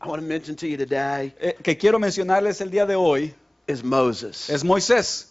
I want to mention to you today eh, que quiero mencionarles el día de hoy is Moses. es Moisés.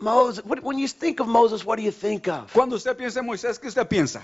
Moses. What, when you think of Moses, what do you think of? Cuando usted piensa en Moisés, ¿qué usted piensa?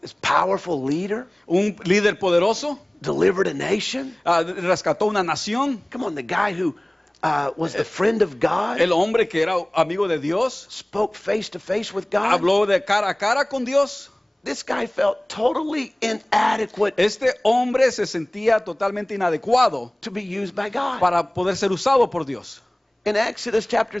This powerful leader, ¿Un líder poderoso? delivered a nation. Ah, ¿Rescató una nación? Come on, the guy who uh, was the friend of God, ¿El hombre que era amigo de Dios? spoke face to face with God. ¿Habló de cara a cara con Dios? This guy felt totally inadequate Este hombre se sentía totalmente inadecuado to be used by God. para poder ser usado por Dios. In Exodus chapter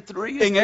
3 is, En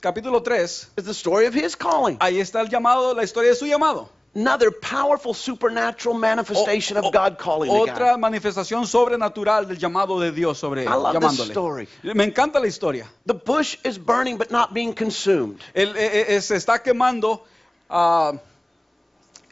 capítulo 3, is the story of his calling. ahí está el llamado, la historia de su llamado. Another powerful supernatural manifestation O- of God calling the Otra manifestación sobrenatural del llamado de Dios sobre él, I love this llamándole. story. Me encanta la historia. The bush is burning but not being consumed. Él eh, eh, se está quemando, ah,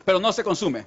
pero no se consume.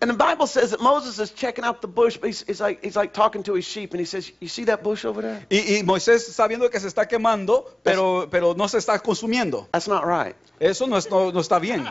And the Bible says that Moses is checking out the bush, but he's, he's like he's like talking to his sheep, and he says, "You see that bush over there? Y, y Moisés está viendo que se está quemando, pero, pero no se está consumiendo. That's not right. Eso no, es- no- no está bien.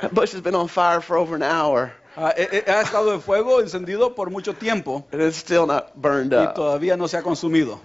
That bush has been on fire for over an hour, Ah, eh, eh, ha estado en fuego encendido por mucho tiempo and it's still not burned y up." todavía no se ha consumido.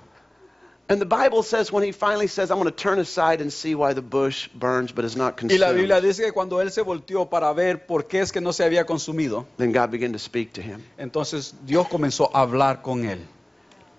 And the Bible says when he finally says, "I'm going to turn aside and see why the bush burns but is not Y la Biblia consumed," dice que cuando él se volteó para ver por qué es que no se había consumido, then God began to speak to him. entonces Dios comenzó a hablar con él.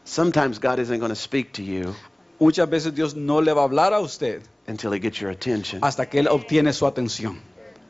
Sometimes God isn't going to speak to you Muchas veces Dios no le va a hablar a usted until He gets your attention. hasta que él obtiene su atención.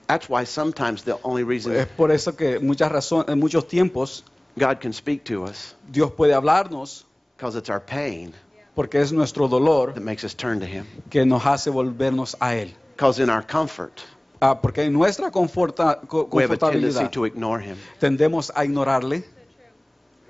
That's why sometimes the only reason Es por eso que muchas razones, en muchos tiempos God can speak to us Dios puede hablarnos because it's our pain porque es nuestro dolor that makes us turn to Him. que nos hace volvernos a él. Because in our comfort, Ah, porque en nuestra conforta- co- we have a tendency confortabilidad to ignore Him. tendemos a ignorarle,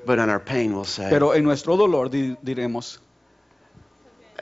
But in our pain, we'll say. pero en nuestro dolor di- diremos,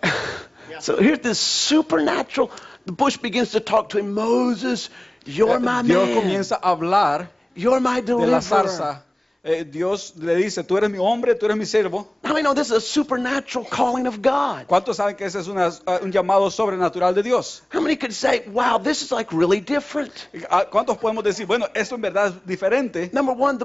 So here's this supernatural. The bush begins to talk to him. Moses, you're my Eh, Dios man. comienza a hablar You're my de la deliverer. zarza. Eh, Dios le dice, tú eres mi hombre, tú eres mi siervo. How many know this is a supernatural calling of God? ¿Cuántos saben que ese es una- ah, un llamado sobrenatural de Dios? How many could say, wow, this is like really different? Ah, ¿Cuántos podemos decir, bueno, esto en verdad es diferente? Number one, the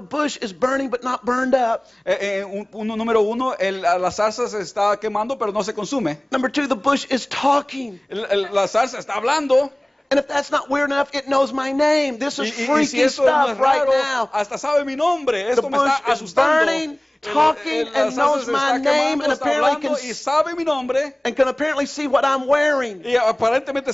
bush is burning but not burned up. Eh, eh, un- número uno, el- la zarza se está quemando, pero no se consume. Number two, the bush is talking. El- el- la zarza está hablando. And if that's not weird enough, it knows my name. This is y- y freaky si eso no stuff es right now. hasta sabe mi nombre. Esto The me está asustando. burning, talking, and knows my name, and apparently can y sabe mi nombre. and can apparently see what I'm wearing. Y aparentemente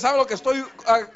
sabe lo que estoy,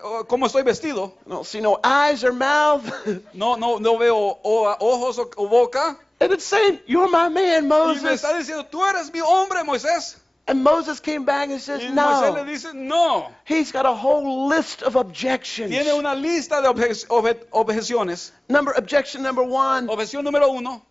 oh, cómo estoy vestido. I don't see no eyes or mouth. No, no, no veo ojos o, boca. and it's saying, You're my man, Y me Moses. está diciendo, tú eres mi hombre, Moisés. And Moses came back and says, Y Moisés le No. dice, no. He's got a whole list of objections. Tiene una lista de obje- obje- objeciones. Number objection number one. Objeción número uno.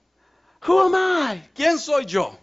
Who am I? ¿Quién soy yo?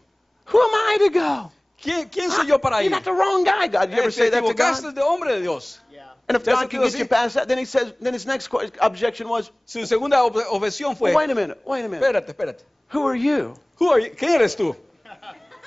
Who am I to go? ¿Quién, quién soy yo para You're ir? not the wrong guy, God. You Eh, ever say that to God? de hombre de Dios. And if God can get you past that, then he says, then his next objection was, Su segunda ob- objeción fue, wait a minute, wait a minute. espérate, espérate. Who are you? Who are you? ¿Quién eres tú?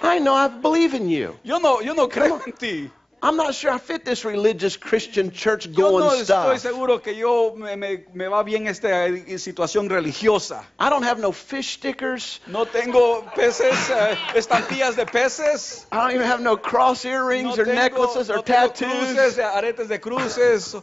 I know I believe in you. Yo no, yo no creo en ti. I'm not sure I fit this religious Christian church Yo going no estoy stuff. seguro que yo me, me- me va bien esta eh, situación religiosa. I don't have no fish stickers. No tengo peces, eh, estampillas de peces. I don't even have no cross earrings No or tengo, necklaces or no tengo tattoos. cruces, eh, aretes de cruces o,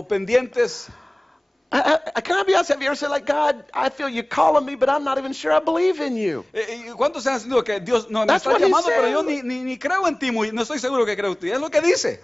o pendientes. I, I, can I be honest? Have you ever said, like, God, I feel you calling me, but I'm not even sure I believe in you? Eh, eh, ¿Cuántos han sentido que Dios no, me That's está llamando, pero yo ni, ni, ni creo en ti, muy- no estoy seguro que creo en ti? Es lo que dice.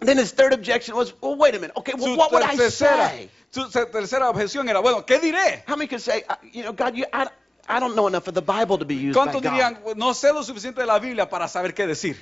Then his third objection was, well, wait a minute. Okay, well, what would I say? su tercera objeción era, bueno, ¿qué diré? How many could say, you know, God, you, I, I don't know enough of the Bible to be used ¿Cuántos dirían, no sé lo suficiente de la Biblia para saber qué decir?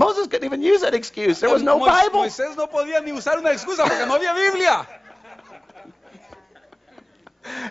Moses couldn't even use that excuse. There was no Bible. Moisés no podía ni usar una excusa porque no había Biblia.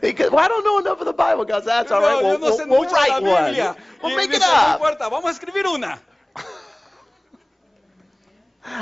He could, well, I don't know enough of the Bible. God that's all right. We'll, we'll, we'll mucho de la write one. We'll make it up. vamos a escribir una.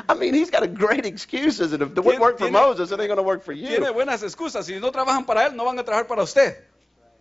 I mean, he's got a great excuses, and if it wouldn't work for Moses, it ain't going to work for you. Tiene buenas excusas. Si no trabajan para él, no van a trabajar para usted.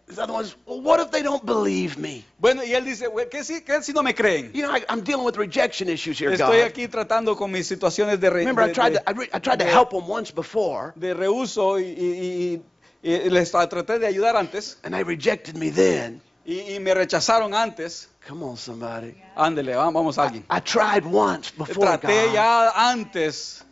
The other one's, well, what if they don't believe me? Bueno, y él dice, ¿qué si, qué si no me creen? You know, I, I'm dealing with rejection issues here, Estoy God. aquí tratando con mis situaciones de, re- Remember, I tried de- to, I, re, I tried to help them once before, de reuso y, y- y- y les traté de ayudar antes and they rejected me then. y, y me rechazaron antes. Come on, somebody. Ándele, va- vamos a alguien. I tried once before, Traté God. ya antes.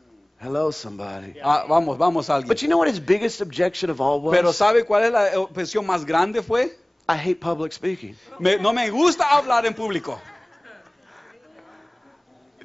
Hello, somebody. Ah, vamos, vamos alguien. But you know what his biggest objection of all was? Pero ¿sabe cuál es la objeción más grande fue? I hate public speaking. Me- no me gusta hablar en público.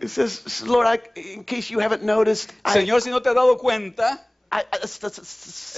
It says, Lord, I, in case you haven't noticed, I, Señor, si no te has dado cuenta, I, I, eh,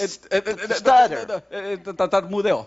eh, eh, eh, stutter. eh, eh.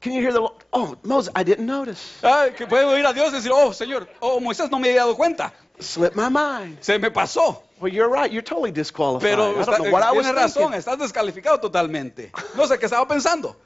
Can you hear the? Oh, Moses, I didn't notice. Ay, que puedo oír a Dios y decir, oh Señor, oh Moisés no me había dado cuenta. Slipped my mind. Se me pasó. Well, you're right. You're totally disqualified. Pero I don't know what I was tienes razón, estás descalificado totalmente. No sé qué estaba pensando.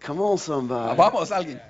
Come on, somebody. Vamos, alguien.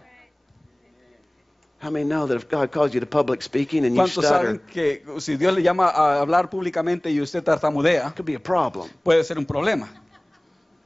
How many know that if God calls you to public speaking and you ¿Cuántos saben que si Dios le llama a hablar públicamente y usted tartamudea, could be a problem? puede ser un problema?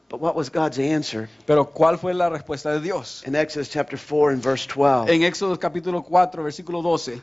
But what was God's answer? Pero ¿cuál fue la respuesta de Dios? In Exodus chapter 4 and verse 12. En Éxodo capítulo 4, versículo 12,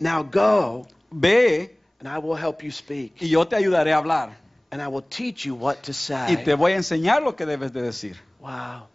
Now go, ve and I will help you speak, y yo te ayudaré a hablar and I will teach you what to y te say. voy a enseñar lo que debes de decir. Wow.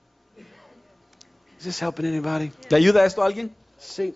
Is this helping anybody? ¿Te ayuda esto a alguien? See,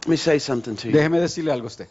let me say something to you. Déjeme decirle algo a usted.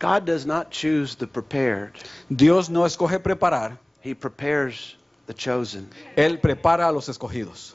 God does not choose the prepared, Dios no escoge preparar, He prepares the chosen. Él prepara a los escogidos.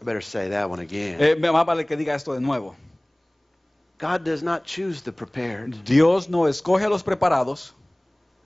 I better say that one again. Eh, más vale que diga esto de nuevo. God does not choose the prepared, Dios no escoge a los preparados,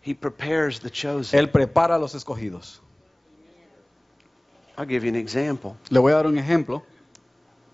He prepares the chosen. Él prepara a los escogidos. I'll give you an example. Le voy a dar un ejemplo.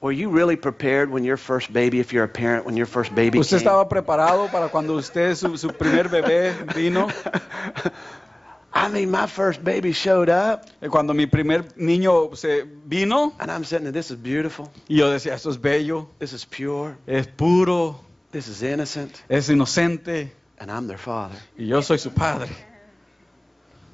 Were you really prepared when your first baby, if you're a parent, when your first baby ¿Usted came? estaba preparado para cuando usted, su, su primer bebé vino? I mean, my first baby showed up, Cuando mi primer niño se vino, and I'm sitting there, this is beautiful, y yo decía, esto es bello, this is pure, es puro, this is innocent, es inocente, and I'm their father. y yo soy su padre.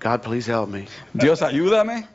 God, please help me. Dios, ayúdame.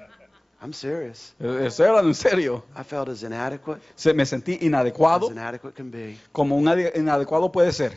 I'm serious. Eh, Estoy hablando en serio. I felt as inadequate Se, me sentí as inadecuado, inadequate can be. como un ade- inadecuado puede ser.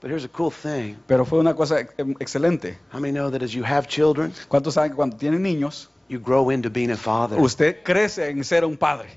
But here's a cool thing. Pero fue una cosa ex- excelente. How many know that as you have children, ¿Cuántos saben que cuando tienen niños, you grow into being a father? usted crece en ser un padre?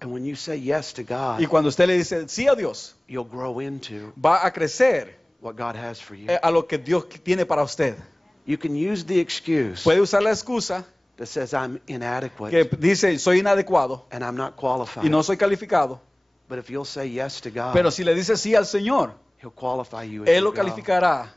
And when you say yes to God, Y cuando usted le dice sí a Dios, you'll grow into va a crecer what God has for you. eh, a lo que Dios tiene para usted. You can use the excuse Puede usar la excusa that says I'm que inadequate dice soy inadecuado and I'm not qualified. y no soy calificado. But if you'll say yes to God, Pero si le dice sí al Señor, He'll qualify you. as Él lo calificará.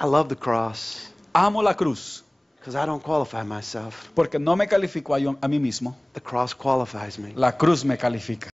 I love the cross Amo la cruz because I don't qualify myself. porque no me califico a, yo- a mí mismo. The cross qualifies me. La cruz me califica.